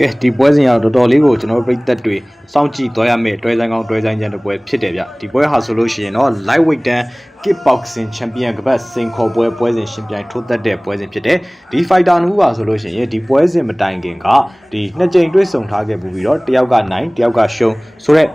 ကဲဒီပွဲစဉ်ကတော့တော်တော်လေးကိုကျွန်တော်တို့ပြည်သက်တွေစောင့်ကြည့်သွားရမယ့်တွဲဆိုင်ကောင်းတွဲဆိုင်ချန်တစ်ပွဲဖြစ်တယ်ဗျဒီပွဲဟာဆိုလို့ရှိရင်တော့ lightweight တန်း kickboxing champion ကပတ်စင်ခေါ်ပွဲပွဲစဉ်ရှင်ပြိုင်ထိုးသက်တဲ့ပွဲစဉ်ဖြစ်တယ်ဒီ fighter နှစ်ဦးပါဆိုလို့ရှိရင်ဒီပွဲစဉ်မတိုင်ခင်ကဒီနှစ်ကြိမ်တွေ့ဆုံထားခဲ့ပူပြီးတော့တယောက်ကနိုင်တယောက်ကရှုံးဆိုတော့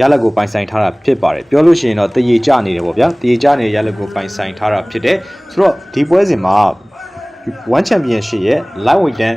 ရလက်ကိုပိုင်ဆိုင်ထားတာဖြစ်ပါတယ်ပြောလို့ရှိရင်တော့တရေကြနေတယ်ပေါ့ဗျာတရေကြနေတဲ့ရလက်ကိုပိုင်ဆိုင်ထားတာဖြစ်တယ်ဆိုတော့ဒီပွဲစဉ်မှာ one championship ရဲ့ lightweight တန်း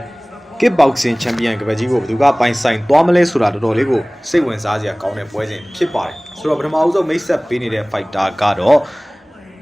kickboxing champion ကပတ်ကြီးကိုဘယ်သူကပိုင်ဆိုင်သွားမလဲဆိုတာတော်တော်လေးကိုစိတ်ဝင်စားစရာကောင်းတဲ့ပွဲစဉ်ဖြစ်ပါတယ်ဆိုတော့ပထမဦးဆုံးမိတ်ဆက်ပေးနေတဲ့ fighter ကတော့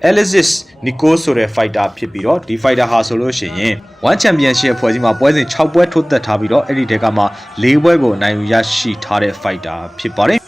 Alexis Nico ဆိုတဲ့ fighter ဖြစ်ပြီးတော့ဒီ fighter ဟာဆိုလို့ရှိရင် one championship အဖွဲ့ကြီးမှာပွဲစဉ်6ပွဲထိုးသက်ထားပြီးတော့အဲ့ဒီတက်ကမှ၄ပွဲကိုအနိုင်ယူရရှိထားတဲ့ fighter ဖြစ်ပါတယ်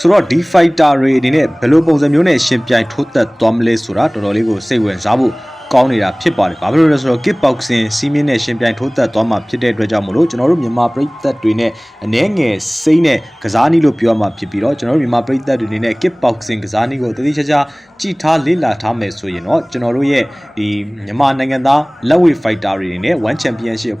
ဆိုတော့ဒီ fighter တွေအနေနဲ့ဘယ်လိုပုံစံမျိုးနဲ့ရှင်ပြိုင်ထိုးသက်သွားမလဲဆိုတာတော်တော်လေးကိုစိတ်ဝင်စားဖို့ ကောင်းနေတာဖြစ်ပါတယ်။ဘာဖြစ်လို့လဲဆိုတော့ kickboxing စီးမင်းနဲ့ရှင်ပြိုင်ထိုးသက်သွားမှာဖြစ်တဲ့အတွက်ကြောင့်မလို့ကျွန်တော်တို့မြန်မာပြည်သက်တွေနဲ့အနည်းငယ်စိမ့်နဲ့ကစားနည်းလို့ပြောရမှာဖြစ်ပြီးတော့ကျွန်တော်တို့မြန်မာပြည်သက်တွေအနေနဲ့ kickboxing ကစားနည်းကိုတတိချာချာကြည်ထားလေ့လာထားမယ်ဆိုရင်တော့ကျွန်တော်တို့ရဲ့ဒီမြန်မာနိုင်ငံသားလက်ဝေ fighter တွေအနေနဲ့ one championship အ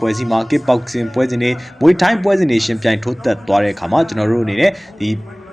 ဖွဲ့အစည်းမှာ kickboxing ပွဲစဉ်တွေမွေးထိုင်းပွဲစဉ်တွေရှင်ပြိုင်ထိုးသက်သွားတဲ့အခါမှာကျွန်တော်တို့အနေနဲ့ဒီ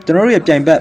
ကျွန်တော်တို့ရဲ့ပြိုင်ဘက်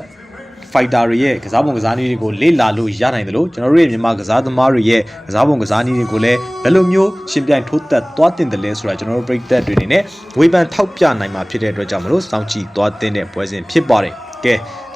fighter တွေရဲ့ကစားပုံကစားနည်းတွေကိုလေ့လာလို့ရနိုင်တယ်လို့ကျွန်တော်တို့ရဲ့မြန်မာကစားသမားတွေရဲ့ကစားပုံကစားနည်းတွေကိုလည်းဘယ်လိုမျိုးရှင်ပြိုင်ထိုးသက်သွားတင်တယ်လဲဆိုတာကျွန်တော်တို့ပြည်သက်တွေအနေနဲ့ဝေဖန်ထောက်ပြနိုင်မှာဖြစ်တဲ့အတွက်ကြောင့်မလို့စောင့်ကြည့်သွားတင်တဲ့ပွဲစဉ်ဖြစ်ပါတယ်ကဲ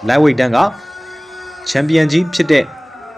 lightweight တန်းက champion ကြီးဖြစ်တဲ့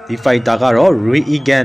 ဒီ fighter ကတော့ Rui Egan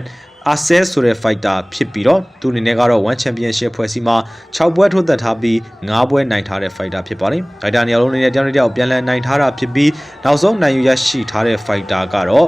အာဆဲဆိုတဲ့ fighter ဖြစ်ပြီးတော့သူအနေနဲ့ကတော့ one championship ဖွဲ့စည်းမှာ6ပွဲထိုးသက်ထားပြီး9ပွဲနိုင်ထားတဲ့ fighter ဖြစ်ပါတယ်။ fighter နေရာလုံးအနေနဲ့တယောက်တစ်ယောက်ပြန်လည်နိုင်ထားတာဖြစ်ပြီးနောက်ဆုံးနိုင်ယူရရှိထားတဲ့ fighter ကတော့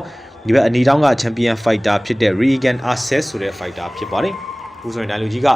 ဒီဘက်အနီတောင်းက champion fighter ဖြစ်တဲ့ Regan Access ဆိုတဲ့ fighter ဖြစ်ပါတယ်။အခုဆိုရင်ဒိုင်လူကြီးက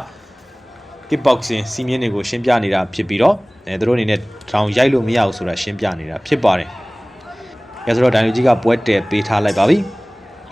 kickboxing စီမင်းတွေကိုရှင်းပြနေတာဖြစ်ပြီးတော့အဲသူတို့အနေနဲ့တောင်ရိုက်လို့မရဘူးဆိုတာရှင်းပြနေတာဖြစ်ပါတယ်။အဲဆိုတော့ဒိုင်လူကြီးကပွဲတည်ပေးထားလိုက်ပါပြီ။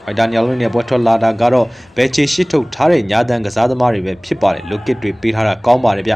ဖိုက်တာညောင်လုံးနဲ့ပွဲထွက်လာတာကတော့ဘယ်ချေရှစ်ထုတ်ထားတဲ့ညာတန်ကစားသမားတွေပဲဖြစ်ပါတယ်လိုကစ်တွေပေးထားတာကောင်းပါတယ်ဗျ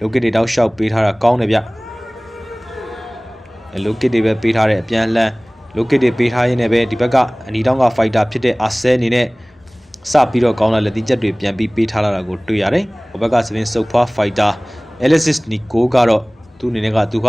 လိုကစ်တွေတောက်လျှောက်ပေးထားတာကောင်းတယ်ဗျလိုကစ်တွေပဲပေးထားတဲ့အပြန်လှန်လိုကစ်တွေပေးထားရင်းနဲ့ပဲဒီဘက်ကအနီတောင်းကဖိုက်တာဖြစ်တဲ့အာဆဲအနေနဲ့စပြီးတော့ကောင်းလာလက်တိချက်တွေပြန်ပြီးပေးထားလာတာကိုတွေ့ရတယ်ဟိုဘက်ကစပင်စုပ်ဖွားဖိုက်တာ Alexis Nico ကတော့သူ့အနေနဲ့ကသူက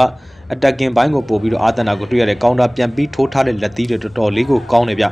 အတက်ကင်ဘိုင်းကိုပို့ပြီးတော့အာတနာကိုတွေ့ရတဲ့ကောင်တာပြန်ပြီးထိုးထားတဲ့လက်သီးတွေတော်တော်လေးကိုကောင်းတယ်ဗျ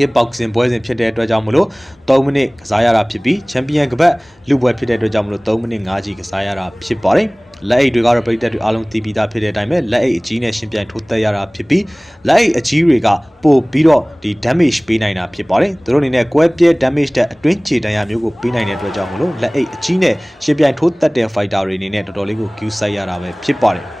hip boxing ပွဲစဉ်ဖြစ်တဲ့အတွက်ကြောင့်မလို့3မိနစ်ကစားရတာဖြစ်ပြီးချန်ပီယံကပတ်လူပွဲဖြစ်တဲ့အတွက်ကြောင့်မလို့3မိနစ်5ကြီးကစားရတာဖြစ်ပါတယ်လက်အိတ်တွေကတော့ပြည်သက်တွေအားလုံးသိပြီးသားဖြစ်တဲ့အတိုင်းပဲလက်အိတ်အကြီးနဲ့ရှင်ပြိုင်ထိုးသက်ရတာဖြစ်ပြီးလက်အိတ်အကြီးတွေကပို့ပြီးတော့ဒီ damage ပေးနိုင်တာဖြစ်ပါတယ်သူတို့အနေနဲ့ကွဲပြဲ damage တဲ့အတွင်းခြေတန်းရမျိုးကိုပေးနိုင်တဲ့အတွက်ကြောင့်မလို့လက်အိတ်အကြီးနဲ့ရှင်ပြိုင်ထိုးသက်တဲ့ fighter တွေအနေနဲ့တော်တော်လေးကို queue ဆိုင်ရတာပဲဖြစ်ပါတယ်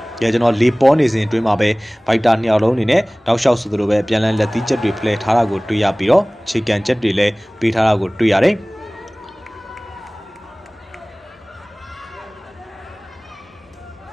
ကြကျွန်တော်လေပေါ်နေစဉ်အတွင်းမှာပဲဘိုက်တာနှစ်ယောက်လုံးအနေနဲ့တောက်လျှောက်ဆိုသလိုပဲပြန်လည်လက်သီးချက်တွေဖလဲထားတာကိုတွေ့ရပြီးတော့ခြေကန်ချက်တွေလည်းပေးထားတာကိုတွေ့ရတယ်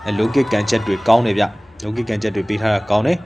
အဲလိုကစ်ကန်ချက်တွေကောင်းတယ်ဗျလိုကစ်ကန်ချက်တွေပေးထားတာကောင်းတယ်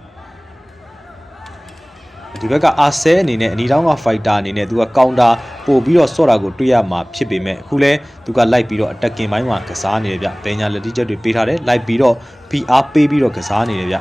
ဒီဘက်ကအာဆဲအနေနဲ့အနီတောင်းကဖိုက်တာအနေနဲ့သူကကောင်တာပို့ပြီးတော့ဆော့တာကိုတွေ့ရမှာဖြစ်ပေမဲ့အခုလဲသူကလိုက်ပြီးတော့အတက်ကင်ပိုင်းမှာကစားနေတယ်ဗျ။ပညာလက်တိချက်တွေပေးထားတယ်လိုက်ပြီးတော့ PR ပေးပြီးတော့ကစားနေတယ်ဗျ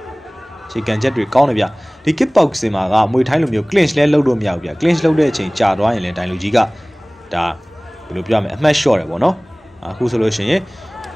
။ခြေကန်ချက်တွေကောင်းတယ်ဗျ။ဒီ kickboxing မှာကမွေထိုင်းလိုမျိုး clinch လဲလုပ်လို့မရဘူးဗျ။ clinch လုပ်တဲ့အချိန်ကြာသွားရင်လည်းတိုင်လူကြီးကဒါဘယ်လိုပြောရမလဲအမှတ် short တယ်ပေါ့နော်။အခုဆိုလို့ရှိရင်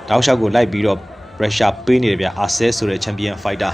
တောက်လျှောက်ကိုလိုက်ပြီးတော့ pressure ပေးနေတယ်ဗျ။ Arcel ဆိုတဲ့ champion fighter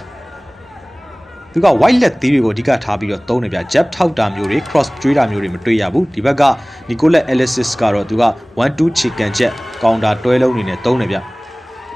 သူက white လက်သေးတွေကိုအဓိကထားပြီးတော့သုံးနေပြ jab ထောက်တာမျိုးတွေ cross ကျွေးတာမျိုးတွေမတွေ့ရဘူးဒီဘက်က Nicolas Alexis ကတော့သူက1-2 chicken jet counter တွဲလုံးနေနဲ့သုံးနေပြ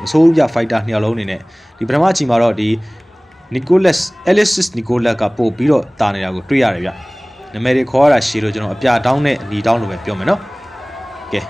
မဆိုးပြ fighter နှစ်ယောက်လုံးနေနဲ့ဒီပထမအချိန်မှာတော့ဒီ Nicolas Alexis Nicolas ကပို့ပြီးတော့တာနေတာကိုတွေ့ရတယ်ဗျနာမည်တွေခေါ်ရတာရှည်လို့ကျွန်တော်အပြတောင်းနဲ့အနီတောင်းလို့ပဲပြောမယ်နော်ကဲ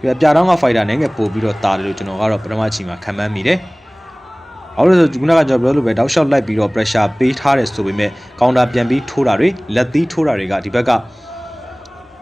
ပြပြတောင်းက fighter နဲ့ငယ်ပို့ပြီးတော့တာတယ်လို့ကျွန်တော်ကတော့ပထမအချိန်မှာခံမှန်းမိတယ် ဘာလို့လဲဆိုခုနကကျွန်တော်ပြောလို့ပဲတောက်လျှောက်လိုက်ပြီးတော့ pressure ပေးထားတယ်ဆိုပေမဲ့ counter ပြန်ပြီးထိုးတာတွေလက်သီးထိုးတာတွေကဒီဘက်က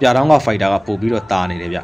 ပြတောင်းက fighter ကပို့ပြီးတော့တာနေတယ်ဗျ1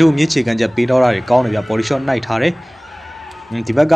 2မြစ်ချေကန်ချက်ပေးတော့တာတွေကောင်းတယ်ဗျ body shot နှိုက်ထားတယ်ဒီဘက်က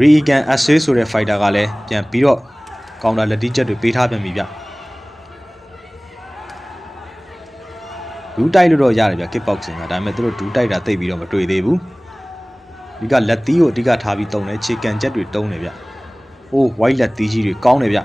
Regan Assay ဆိုတဲ့ fighter ကလည်းပြန်ပြီးတော့ counter လက်တီးချက်တွေပေးထားပြန်ပြီဗျဒူးတိုက်လို့တော့ရတယ်ဗျ kickboxing ကဒါပေမဲ့သူတို့ဒူးတိုက်တာသိပ်ပြီးတော့မတွေ့သေးဘူး ဒီကလက်သီးကိုအဓိကထားပြီးတုံတယ်ခြေကန်ချက်တွေတုံးတယ်ဗျ။အိုး white လက်သီးကြီးတွေကောင်းတယ်ဗျ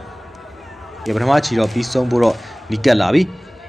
။ဒီပထမခြေတော့ပြီးဆုံးဖို့တော့နီးကက်လာပြီ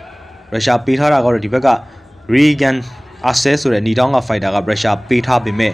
။ရုရှားပေးထားတာကတော့ဒီဘက်က Regan Arce ဆိုတဲ့နီတောင်းက fighter ကရုရှားပေးထားပေမဲ့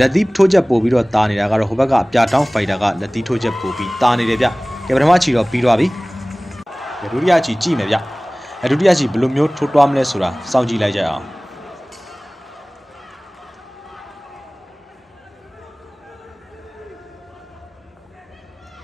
လက်သီးထိုးချက်ပို့ပြီးတော့တာနေတာကတော့ဟိုဘက်ကအပြာတောင်း fighter ကလက်သီးထိုးချက်ပို့ပြီးတာနေတယ်ဗျကဲပထမချီတော့ပြီးသွားပြီဒုတိယချီကြည့်မယ်ဗျအဲဒုတိယချီဘယ်လိုမျိုးထိုးတွားမလဲဆိုတာစောင့်ကြည့်လိုက်ကြရအောင်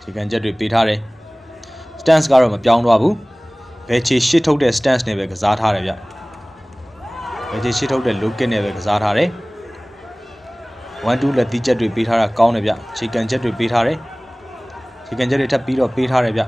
ခြေကန်ချက်တွေပေးထားတယ် stance ကတော့မပြောင်းသွားဘူးဘယ်ခြေရှစ်ထုတ်တဲ့ stance နဲ့ပဲကစားထားတယ်ဗျဘယ်ခြေရှစ်ထုတ်တဲ့ low kick နဲ့ပဲကစားထားတယ်1 2လက်တီးချက်တွေပေးထားတာကောင်းတယ်ဗျခြေကန်ချက်တွေပေးထားတယ်ခြေကန်ချက်တွေထပ်ပြီးတော့ပေးထားတယ်ဗျ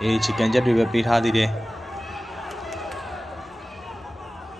အေးခြေကန်ချက်တွေပဲပေးထားသေးတယ်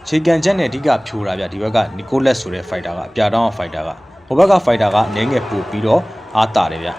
ခြေကန်ချက်နဲ့အဓိကဖြိုတာဗျဒီဘက်ကနီကိုလက်ဆိုတဲ့ fighter ကအပြာတောင်း fighter က ဟိုဘက်က fighter ကနည်းငယ်ပို့ပြီးတော့အားတာတယ်ဗျ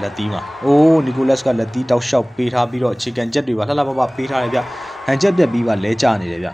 လက်သီးမှာအိုးနီကိုလက်စ်ကလက်သီးတောက်လျှောက်ပေးထားပြီးတော့ခြေကန်ချက်တွေပါလှလှပပပေးထားတယ်ဗျဟန်ချက်ပြက်ပြီးပါလဲကျနေတယ်ဗျ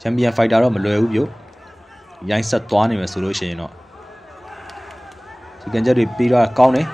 ချန်ပီယံဖိုက်တာတော့မလွယ်ဘူးပြို့ရိုင်းဆက်သွားနေမယ်ဆိုလို့ရှိရင်တော့ခြေကန်ချက်တွေပေးတော့ကောင်းတယ်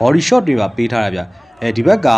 body shot တွေပါပေးထားတာဗျအဲဒီဘက်က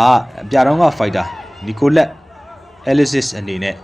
အပြာတောင်းက fighter နီကိုလက် Elysis အနေနဲ့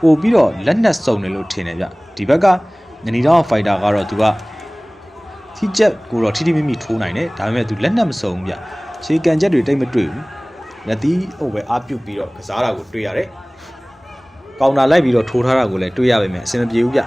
ပို့ပြီးတော့လက်နက်စုံတယ်လို့ထင်တယ်ဗျဒီဘက်ကငနီတောင်း fighter ကတော့သူကထိချက်ကိုတော့ထိထိမိမိထိုးနိုင်တယ်ဒါပေမဲ့သူလက်နက်မစုံဘူးဗျခြေကန်ချက်တွေတိတ်မတွေ့ဘူးလက်သီးဟိုပဲအားပြုတ်ပြီးတော့ကစားတာကိုတွေ့ရတယ်ကောင်တာလိုက်ပြီးတော့ထိုးထားတာကိုလည်းတွေ့ရပါမယ်အဆင်မပြေဘူးဗျ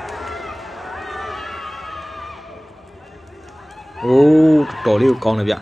အိုးတော်လေးကိုကောင်းတယ်ဗျ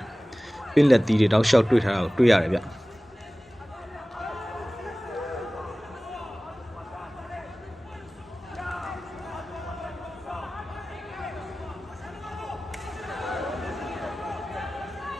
ပင်းလက်သီးတွေတောက်လျှောက်တွေ့ထားတာကိုတွေ့ရတယ်ဗျ။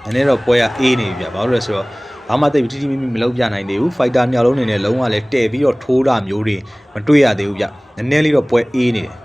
အနေတော့ပွဲကအေးနေပြီဗျ။ဘာလို့လဲဆိုတော့ဘာမှတိတ်ထိထိမိမိမလုပ်ပြနိုင်သေးဘူး။ fighter ညောင်လုံးနေနဲ့လုံးဝလည်းတဲ့ပြီးတော့ထိုးတာမျိုးတွေမတွေ့ရသေးဘူးဗျ။နည်းနည်းလေးတော့ပွဲအေးနေတယ်။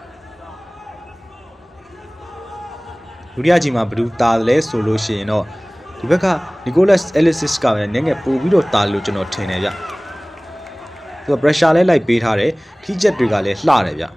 ဒုတိယချိန်မှာဘယ်သူတာလဲဆိုလို့ရှိရင်တော့ဒီဘက်က Nicholas Elysis ကပဲနည်းငယ်ပို့ပြီးတော့တာလို့ကျွန်တော်ထင်တယ်ဗျ။သူက pressure လဲလိုက်ပေးထားတယ်။ထိချက်တွေကလည်းလှတယ်ဗျ။ဘယ်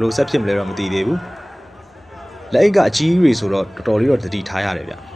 လိုဆက်ဖြစ်မလဲတော့မသိသေးဘူး။လက်အိတ်ကအကြီးကြီးတွေဆိုတော့တော်တော်လေးတော့တတိထားရတယ်ဗျ။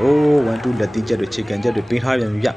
အိုး1 2လက်တီးချက်တွေခြေကန်ချက်တွေပေးထားပြန်ပြီဗျ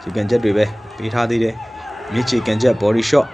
ခြေကန်ချက်တွေပဲပေးထားသေးတယ်မြစ်ခြေကန်ချက် body shot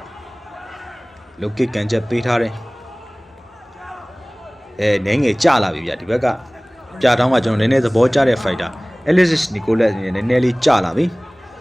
လုတ်ကစ်ကန်ချက်ပေးထားတယ်အဲနည်းငယ်ကြလာပြီဗျဒီဘက်ကပြတောင်းကကျွန်တော်နည်းနည်းသဘောကျတဲ့ fighter Alexis Nicolas အနေနဲ့နည်းနည်းလေးကြလာပြီ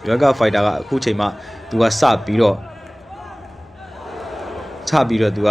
ဒီဘက်က fighter ကအခုချိန်မှသူကစပြီးတော့ချပြီးတော့သူက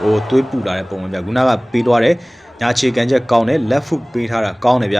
ဟိုသွေးပူလာတဲ့ပုံစံဗျခုနကပေးသွားတယ် ညာခြေကန်ချက်ကောင်းတယ် left foot ပေးထားတာကောင်းတယ်ဗျ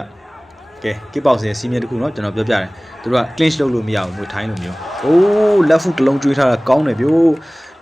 ကဲကစ်ပေါက်စင်စီးမြဲတစ်ခုเนาะကျွန်တော်ပြောပြတယ်သူတို့က clinch လုပ်လို့မရဘူးငွေထိုင်းလိုမျိုးအိုး left foot တစ်လုံးကျွေးထားတာကောင်းတယ်ဗျို့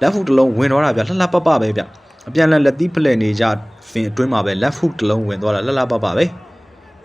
left foot တစ်လုံးဝင်သွားတာဗျလှလှပပပဲဗျအပြန်လန်လက်သီးဖလှယ်နေကြဖင်အတွင်းမှာပဲ left foot တစ်လုံးဝင်သွားတာလှလှပပပဲ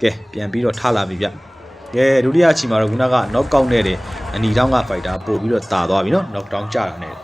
ကဲပြန်ပြီးတော့ထလာပြီဗျကဲဒုတိယချီမှာတော့ခုနက knock out နဲ့တယ်အနီတောင်းက fighter ပို့ပြီးတော့တာသွားပြီเนาะ knock down ကြတာနဲ့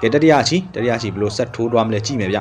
ကဲတတိယချီတတိယချီဘယ်လိုဆက်ထိုးသွားမလဲကြည့်မယ်ဗျ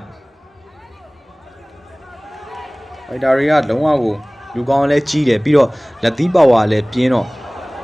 ဖိုက်တာတွေကလုံးဝကိုလူကောင်းလည်းကြီးတယ်ပြီးတော့လက်သီးပါဝါလည်းပြင်းတော့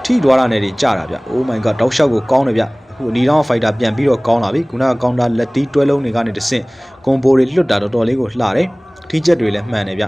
ထိသွားတာနဲ့တွေကြတာဗျ Oh my god တောက်လျှောက်ကိုကောင်းတယ်ဗျအခုအနီတောင်ဖိုက်တာပြန်ပြီးတော့ကောင်းလာပြီခုနကကောင်တာလက်သီးတွဲလုံးတွေကနေတဆင့်ကွန်ဘိုတွေလွတ်တာတော်တော်လေးကိုလှတယ်ထိချက်တွေလည်းမှန်တယ်ဗျ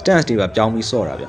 stance တွေပါပြောင်းပြီးဆော့တာဗျ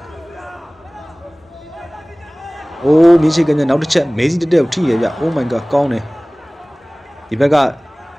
အိုးမြင်းချေကနေနောက်တစ်ချက်မေးစီတက်တက်ကိုထိရဗျ Oh my god ကောင်းတယ်ဒီဘက်က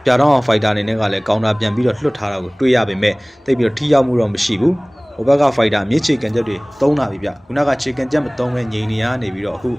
ပြတောင်းအောင်ဖိုက်တာအနေနဲ့ကလည်းကောင်တာပြန်ပြီးတော့လွတ်ထားတာကိုတွေ့ရပေမဲ့တိတ်ပြီးတော့ထိရောက်မှုတော့မရှိဘူးဟိုဘက်ကဖိုက်တာမြစ်ချေကန်ချက်တွေသုံးလာပြီဗျခုနကချေကန်ချက်မသုံးပဲငြိမ်နေရနေပြီးတော့အခု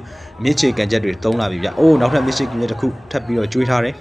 မြစ်ချေကန်ချက်တွေသုံးလာပြီဗျအိုးနောက်ထပ်မြစ်ချေကန်ချက်တစ်ခုထပ်ပြီးတော့ကျွေးထားတယ်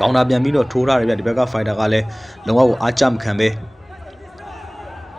ကောင်တာပြန်ပြီးတော့ထိုးထားတယ်ဗျဒီဘက်ကဖိုက်တာကလည်းလုံးဝကိုအားချမခံပဲ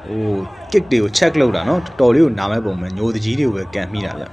ဟို kick တွေကို check လုပ်တာနော်တော်တော်လေးကိုနားမဲ့ပုံပဲညိုတကြီးတွေကိုပဲကန်မိတာဗျ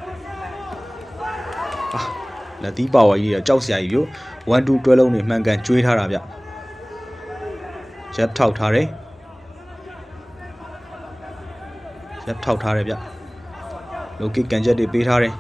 အာလက်သီးပါဝါကြီးကကြောက်စရာကြီးပြို့ 1 2တွဲလုံးတွေမှန်ကန်ကျွေးထားတာဗျရက်ထောက်ထားတယ်ရက်ထောက်ထားတယ်ဗျလောကီကန်ချက်တွေပေးထားတယ်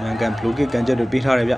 မှန်ကန်ဘလိုကီကန်ချက်တွေပေးထားတယ်ဗျ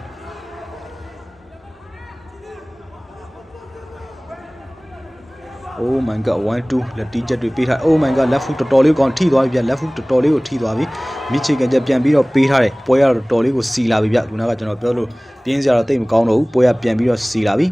Oh my god 1 2လက်တီးချက်တွေပေးထား Oh my god left foot တော်တော်လေးကောင်းထိသွားပြီဗျ left foot တော်တော်လေးကိုထိသွားပြီမြစ်ချေကန်ချက်ပြန်ပြီးတော့ပေးထားတယ်ပွဲရတော့တော်တော်လေးကိုစီလာပြီဗျခုနကကျွန်တော်ပြောလို့ပြင်းစရာတော့တိတ်မကောင်းတော့ဘူးပွဲရပြန်ပြီးတော့စီလာပြီ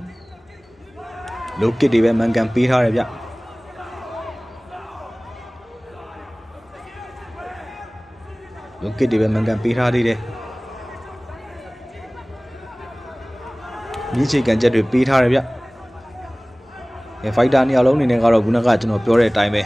လိုကစ်တွေပဲမန်ကန်ပေးထားတယ်ဗျလိုကစ်တွေပဲမန်ကန်ပေးထားသေးတယ်မြစ်ချေကန်ချက်တွေပေးထားတယ်ဗျ အဲဖိုက်တာနှစ်ယောက်လုံးအနေနဲ့ကတော့ခုနကကျွန်တော်ပြောတဲ့အတိုင်းပဲ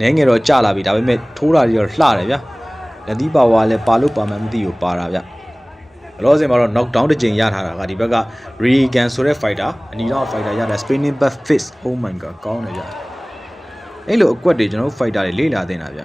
နဲငယ်တော့ကြာလာပြီဒါပေမဲ့ထိုးတာတွေတော့လှတယ်ဗျလက်သီးပါဝါလည်းပါလို့ပါမှန်းမသိဘူးပါတာဗျအလောစင်မှာတော့ knock down တစ်ကြိမ်ရထားတာကဒီဘက်က Regan ဆိုတဲ့ fighter အနီတော့ fighter ရတာ spinning back fist oh my god ကောင်းတယ်ဗျအဲ့လိုအကွက်တွေကျွန်တော်တို့ fighter တွေလေ့လာသင်တာဗျ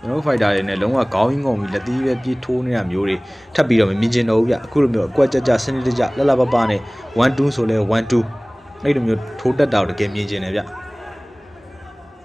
ကျွန်တော်တို့ fighter တွေနဲ့လုံးဝခေါင်းရင်းကုန်ပြီးလက်သီးပဲပြေးထိုးနေတာမျိုးတွေထပ်ပြီးတော့မမြင်ကျင်တော့ဘူးဗျအခုလိုမျိုးအကွက်ကြကြစနစ်တကျလှလှပပနဲ့1 2ဆိုလဲ1 2 အဲ့လိုမျိုးထိုးတက်တာကိုတကယ်မြင်ကျင်တယ်ဗျ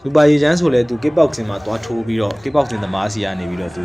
စူပါရီချန်ဆိုလဲသူ kickboxing မှာသွားထိုးပြီးတော့ kickboxing သမားစီကနေပြီးတော့သူ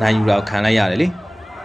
နိုင်ယူတာခံလိုက်ရတယ်လေ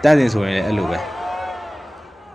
တက်စင်ဆိုရင်လည်းအဲ့လိုပဲ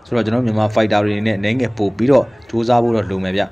ဆိုတော့ကျွန်တော်မြန်မာ fighter တွေနဲ့အနေငယ်ပို့ပြီးတော့စူးစမ်းဖို့တော့လိုမယ်ဗျ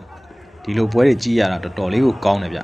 ဒီလိုပွဲတွေကြည့်ရတာတော်တော်လေးကိုကောင်းတယ်ဗျ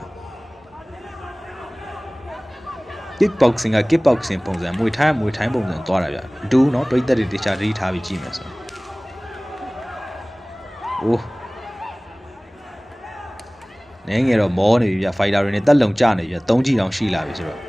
kickboxing က kickboxing ပုံစံမွေထိုင်းကမွေထိုင်းပုံစံသွားတာဗျအတူเนาะပြိသက်တွေတခြားတတိထားပြီးကြည့်မယ်ဆို အိုးနေငယ်တော့မောနေပြီဗျ fighter တွေနဲ့တက်လုံကြနေပြီ3ကြည့်တောင်ရှိလာပြီဆိုတော့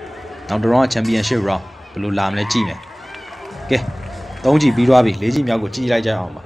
နောက်တစ် round က championship round ဘယ်လိုလာမလဲကြည့်မယ်ကဲ3ကြည့်ပြီးသွားပြီ4ကြည့်မြောက်ကိုကြည့်လိုက်ကြအောင်ပါ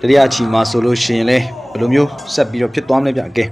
တတိယချီမှာဆိုလို့ရှိရင်လဲဘယ်လိုမျိုးဆက်ပြီးတော့ဖြစ်သွားမလဲဗျကဲ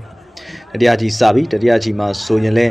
တတိယချီစပြီတတိယချီမှာဆိုရင်လဲ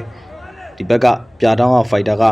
ဒီဘက်ကပြာတောင်းကဖိုက်တာက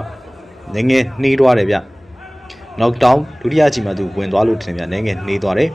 နည်းငယ်နှေးသွားတယ်ဗျ knock down ဒုတိယအချိန်မှာသူဝင်သွားလို့ထင်ဗျနည်းငယ်နှေးသွားတယ်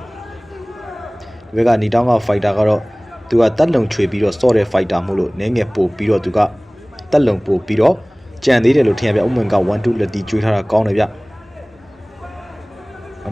ဒီဘက်ကနီတောင်းကဖိုက်တာကတော့သူကတက်လုံချွေပြီးတော့စော့တဲ့ဖိုက်တာမို့လို့နည်းငယ်ပို့ပြီးတော့သူကတက်လုံပို့ပြီးတော့ကြံသေးတယ်လို့ထင်ရဗျဥမ္မန်က1 2လက်တီကျွေးထားတာကောင်းတယ်ဗျ1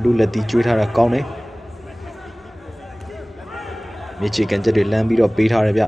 2လက်တီကျွေးထားတာကောင်းတယ်မြေချီကန်ချက်တွေလမ်းပြီးတော့ပေးထားတယ်ဗျ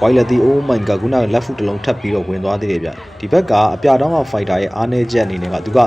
ဝိုင်လက်တီ oh my god ခုနက left foot တစ်လုံးထပ်ပြီးတော့ဝင်သွားသေးတယ်ဗျဒီဘက်ကအပြတောင်းက fighter ရဲ့အားနည်းချက်အနေနဲ့ကသူက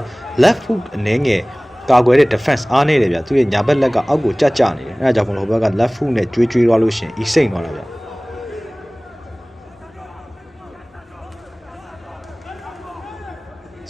left foot အနေငယ် ကာကွယ်တဲ့ defense အားနည်းတယ်ဗျသူရဲ့ညာဘက်လက်ကအောက်ကိုကြကြနေတယ်အဲဒါကြောင့်မလို့ဟိုဘက်က left foot နဲ့ကျွေးကျွေးသွားလို့ရှရင်ဤစိမ့်သွားတာဗျ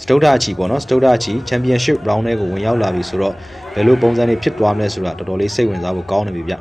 စတုဒ္ဓအချီပေါ့နော်စတုဒ္ဓအချီ championship round ထဲကိုဝင်ရောက်လာပြီဆိုတော့ဘယ်လိုပုံစံတွေဖြစ်သွားမလဲဆိုတာတော်တော်လေးစိတ်ဝင်စားဖို့ကောင်းနေပြီဗျ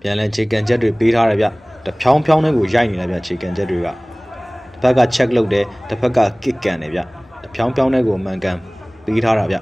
ပြန်လဲခြေကန်ချက်တွေပေးထားတယ်ဗျတဖြောင်းဖြောင်းနဲ့ကိုရိုက်နေတယ်ဗျခြေကန်ချက်တွေကတစ်ဖက်က check လုပ်တယ်တစ်ဖက်က kick ကန်တယ်ဗျ တဖြောင်းဖြောင်းနဲ့ကိုမှန်ကန်ပေးထားတာဗျ1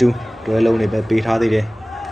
2တွဲလုံးတွေပဲပေးထားသေးတယ်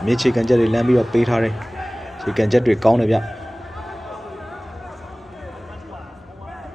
မြေခြေကန်ချက်တွေလမ်းပြီးတော့ပေးထားတယ်ခြေကန်ချက်တွေကောင်းတယ်ဗျ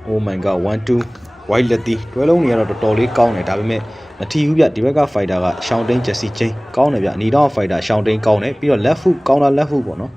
Oh my god 1 2 white လက်တီတွဲလုံးတွေကတော့တော်တော်လေးကောင်းတယ်ဒါပေမဲ့မထီဘူးဗျဒီဘက်က fighter ကရှောင်းတိန်ဂျက်စီချင်းကောင်းတယ်ဗျအနီတော့ fighter ရှောင်းတိန်ကောင်းတယ်ပြီးတော့ left foot counter left foot ပေါ့နော်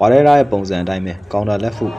ပါရဲရာရဲ့ပုံစံအတိုင်းပဲ counter left foot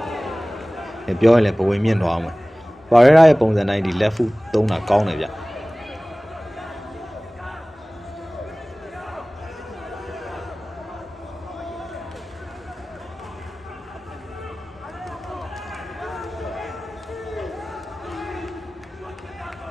နဲ့ပြောရင်လည်းဘဝင်မြင့်သွားအောင် ပါရဲရာရဲ့ပုံစံတိုင်းဒီ left foot သုံးတာကောင်းတယ်ဗျ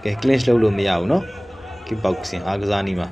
ကဲ clinch လုပ်လို့မရဘူးเนาะ kickboxing အားကစားနည်းမှာ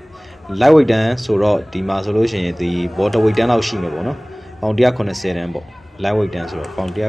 light weight တန်းဆိုတော့ဒီမှာဆိုလို့ရှိရင်ဒီ border weight တန်းလောက်ရှိမယ်ပေါ့နော်ပေါင်190တန်းပေါ့ light weight တန်းဆိုတော့ပေါင်190တ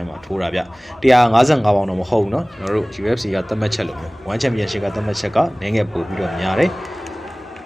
န်းမှာထိုးတာဗျ155ပေါင်တော့မဟုတ်ဘူးเนาะကျွန်တော်တို့ UFC ကသတ်မှတ်ချက်လို့မျိုး one championship ကသတ်မှတ်ချက်ကနည်းငယ်ပို့ပြီးတော့များတယ်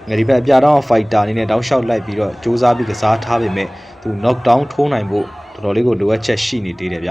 ငါဒီဘက်အပြတောင်း fighter အနေနဲ့တောင်းလျှောက်လိုက်ပြီးတော့စူးစမ်းပြီးကစားထားပေမဲ့သူ knock down ထိုးနိုင်ဖို့တော်တော်လေးကိုလိုအပ်ချက်ရှိနေသေးတယ်ဗျ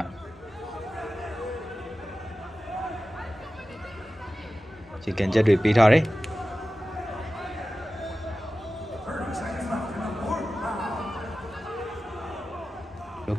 ဒီကန်ချက်တွေပေးထားတယ်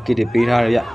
ကစ်တွေပေးထားရဗျ။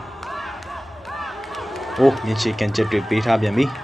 အိုးမြင်းချေကန်ချက်တွေပေးထားပြန်ပြီ။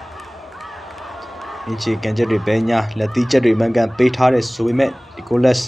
မြင်းချေကန်ချက်တွေပဲညာလက်သီးချက်တွေမှန်ကန်ပေးထားတဲ့ဆိုပေမဲ့ဒီကိုလက်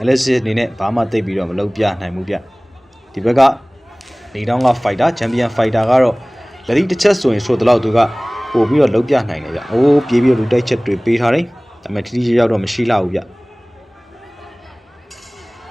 အလက်စစ်အနေနဲ့ဘာမှတိတ်ပြီးတော့မလုပ်ပြနိုင်ဘူးဗျ။ဒီဘက်ကနေတောင်းက fighter champion fighter ကတော့လက်သီးတစ်ချက်ဆိုရင်ဆိုတော့သူကပို့ပြီးတော့လုပ်ပြနိုင်တယ်ဗျ။အိုးပြေးပြီးတော့လူတိုက်ချက်တွေပေးထားတယ်။ဒါပေမဲ့တီတီရောက်တော့မရှိလာဘူးဗျ။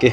ကဲ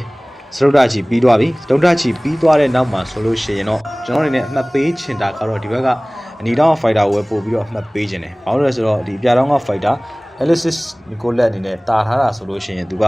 စတုဒ္ဒချီပြီးသွားပြီစတုဒ္ဒချီပြီးသွားတဲ့နောက်မှာဆိုလို့ရှိရင်တော့ကျွန်တော်အနေနဲ့အမှတ်ပေးချင်တာကတော့ဒီဘက်ကအနီတောင်းဖိုက်တာဝယ်ပို့ပြီးတော့အမှတ်ပေးချင်တယ်ဘာလို့လဲဆိုတော့ဒီပြတောင်းကဖိုက်တာ Alexis Nicolet အနေနဲ့တာထားတာဆိုလို့ရှိရင်သူက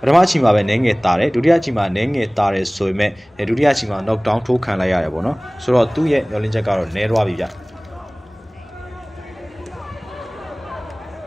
ပထမအချိန်မှာပဲနည်းငယ်တာတယ်ဒုတိယအချိန်မှာနည်းငယ်တာတယ်ဆိုပေမဲ့အဲဒုတိယအချိန်မှာ knock down ထိုးခံလိုက်ရတယ်ပေါ့နော်ဆိုတော့သူ့ရဲ့မျောလင်းချက်ကတော့နည်းသွားပြီဗျ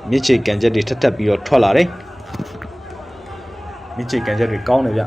မြစ်ချေကန်ချက်တွေထပ်ထပ်ပြီးတော့ထွက်လာတယ် မြစ်ချေကန်ချက်တွေကောင်းတယ်ဗျ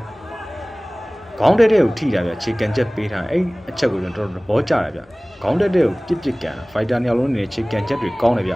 ခေါင်းတက်တဲ့ကိုထိတာဗျခြေကန်ချက်ပေးထားအဲ့အချက်ကိုကျွန်တော်တော်တော်သဘောကျတယ်ဗျခေါင်းတက်တဲ့ကိုပြစ်ပြစ်ကန်တာဖိုက်တာနှစ်ယောက်လုံးနေခြေကန်ချက်တွေကောင်းတယ်ဗျ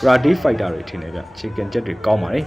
karate fighter တွေထင်တယ်ဗျခြေကန်ချက်တွေကောင်းပါတယ်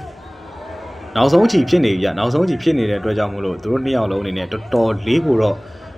နောက်ဆုံးအချီဖြစ်နေပြီဗျနောက်ဆုံးအချီဖြစ်နေတဲ့အတွက်ကြောင့်မို့လို့သူတို့နှစ်ယောက်လုံးအနေနဲ့တော်တော်လေးကိုတော့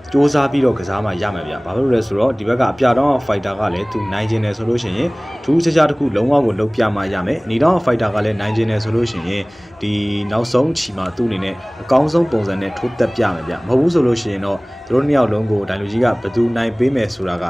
စူးစမ်းပြီးတော့ကစားမှရမှာဗျဘာလို့လဲဆိုတော့ဒီဘက်ကအပြတောင်း fighter ကလည်းသူနိုင်ကျင်တယ်ဆိုလို့ရှိရင်ထူးခြားခြားတစ်ခုလုံးဝကိုလုံးပြမှရမယ်အနီတောင်း fighter ကလည်းနိုင်ကျင်တယ်ဆိုလို့ရှိရင်ဒီနောက်ဆုံးအချီမှာသူ့အနေနဲ့အကောင်းဆုံးပုံစံနဲ့ထိုးတက်ပြမယ်ဗျမဟုတ်ဘူးဆိုလို့ရှိရင်တော့သူတို့နှစ်ယောက်လုံးကိုဒိုင်လူကြီးကဘယ်သူနိုင်ပေးမယ်ဆိုတာက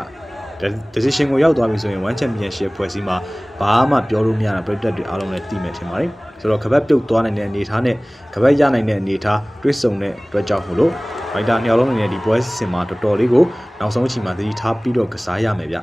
decision ကိုရောက်သွားပြီဆိုရင် one championship ဖွဲ့စည်းမှာဘာမှပြောလို့မရတာပြည်သက်တွေအားလုံးလည်းသိမယ်ထင်ပါတယ်ဆိုတော့ကပတ်ပြုတ်သွားနိုင်တဲ့အနေအထားနဲ့ကပတ်ရနိုင်တဲ့အနေအထားတွစ်ဆုံတဲ့အတွက်ကြောင့်မို့လို့ ဖိုင်တာနှစ်ယောက်လုံးအနေနဲ့ဒီပွဲစဉ်မှာတော်တော်လေးကိုနောက်ဆုံးအချိန်မှာသတိထားပြီးတော့ကစားရမယ်ဗျ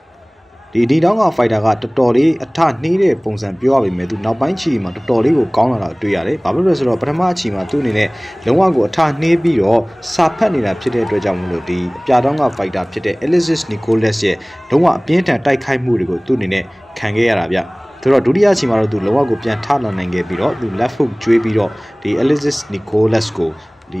ဒီဒီတောင်းကဖိုက်တာကတော်တော်လေးအထနှီးတဲ့ပုံစံပြောရပေမဲ့သူနောက်ပိုင်းချီမှာတော်တော်လေးကိုကောင်းလာတာတွေ့ရတယ်။ဘာဖြစ်လို့လဲဆိုတော့ပထမအချီမှာသူ့အနေနဲ့လုံးဝကိုအထနှီးပြီးတော့စာဖတ်နေတာဖြစ်တဲ့အတွက်ကြောင့်မလို့ဒီအပြတောင်းကဖိုက်တာဖြစ်တဲ့ Alexis Nicolas ရဲ့လုံးဝအပြင်းထန်တိုက်ခိုက်မှုတွေကိုသူ့အနေနဲ့ခံခဲ့ရတာဗျ။ဆိုတော့ဒုတိယအချိန်မှာတော့သူလုံးဝကိုပြန်ထလာနိုင်ခဲ့ပြီးတော့သူ left hook ကျွေးပြီးတော့ဒီ Alexis Nicolas ကိုဒီ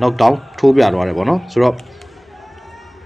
knock down ထိုးပြသွားတယ်ပေါ့နော်ဆိုတော့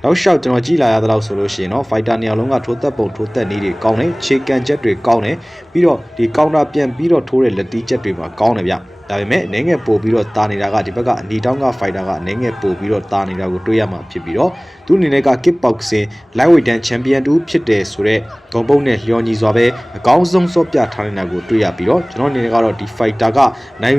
နောက်လျှောက်ကျွန်တော်ကြည့်လာရသလောက်ဆိုလို့ရှိရင်တော့ fighter နှစ်ယောက်လုံးကထိုးသက်ပုံထိုးသက်နည်းတွေကောင်းတယ်ခြေကန်ချက်တွေကောင်းတယ်ပြီးတော့ဒီ counter ပြန်ပြီးတော့ထိုးတဲ့လက်တီးချက်တွေမှာကောင်းတယ်ဗျဒါပေမဲ့အနေငယ်ပို့ပြီးတော့တာနေတာကဒီဘက်ကအနီတောင်းက fighter ကအနေငယ်ပို့ပြီးတော့တာနေတာကိုတွေ့ရမှာဖြစ်ပြီးတော့သူအနေနဲ့က kick boxing lightweight dan champion တူဖြစ်တယ်ဆိုတော့ဂုံပုံးနဲ့လျော်ညီစွာပဲအကောင်းဆုံးစော့ပြထားနေတာကိုတွေ့ရပြီးတော့ကျွန်တော်အနေနဲ့ကတော့ဒီ fighter ကနိုင်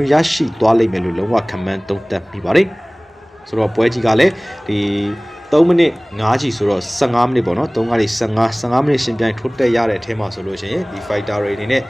ရရှိသွားလိမ့်မယ်လို့လုံးဝခံမှန်းသုံးသပ်မိပါတယ် ဆိုတော့ပွဲကြီးကလည်းဒီ3မိနစ်5ချီဆိုတော့15မိနစ်ပေါ့နော်3ကနေ15 15မိနစ်ရှင်ပြိုင်ထိုးတက်ရတဲ့အထဲမှာဆိုလို့ရှိရင်ဒီ fighter တွေအနေနဲ့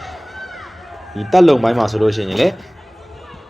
ဒီတက်လုံပိုင်းမှာဆိုလို့ရှိရင်လည်း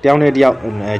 တယောက်နဲ့တယောက်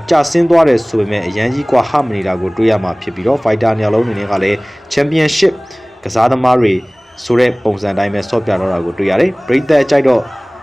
ကြာဆင်းသွားတယ်ဆိုပေမဲ့အရန်ကြီးกว่าဟမနေတာကိုတွေ့ရမှာဖြစ်ပြီးတော့ fighter ညလုံးအနေနဲ့ကလည်း championship ကစားသမားတွေဆိုတဲ့ပုံစံတိုင်းပဲဆော့ပြတော့တာကိုတွေ့ရတယ်ပရိသတ်ကြိုက်တော့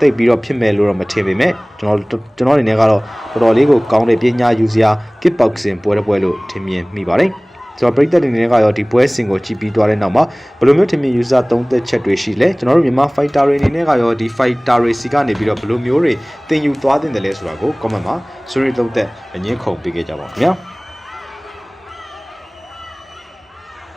သိပ်ပြီးတော့ဖြစ်မယ်လို့တော့မထင်ပေမဲ့ကျွန်တော်ကျွန်တော်အနေနဲ့ကတော့တော်တော်လေးကိုကောင်းတဲ့ပညာယူစရာ kickboxing ပွဲတစ်ပွဲလို့ထင်မြင်မိပါတယ်ကျွန်တော်ပရိသတ်တွေနဲ့ကရောဒီပွဲစဉ်ကိုကြည့်ပြီးသွားတဲ့နောက်မှာဘယ်လိုမျိုးထင်မြင် user သုံးသက်ချက်တွေရှိလဲကျွန်တော်တို့မြန်မာ fighter တွေအနေနဲ့ကရောဒီ fighter တွေစီကနေပြီးတော့ဘယ်လိုမျိုးတွေသင်ယူသွားတင်တယ်လဲဆိုတာကို comment မှာဆွေးနွေးသုံးသက်အငင်းခုန်ပေးခဲ့ကြပါဦးခင်ဗျာ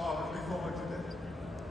so I'm looking forward to that.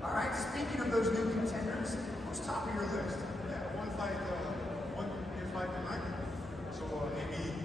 All right, speaking of those new contenders, who's top of your list? Yeah, one fight, uh, one big fight tonight. So uh, maybe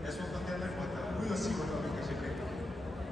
that's one contender, but uh, we will see what we can say.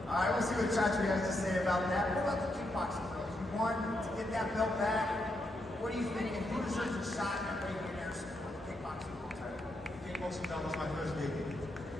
All right, we'll see what Chachi has to say about that. What about the kickboxing belt? You won to get that belt back. What do you think? And who deserves a shot at Ricky Anderson for the kickboxing world title? Kickboxing that was my first gig,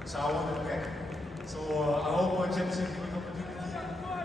so I want it back. So uh, I hope uh, championship give me an opportunity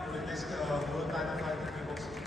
for the next uh, world title fight in kickboxing.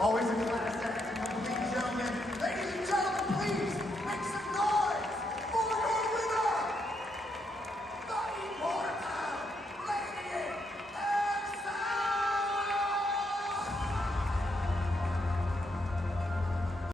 Always a class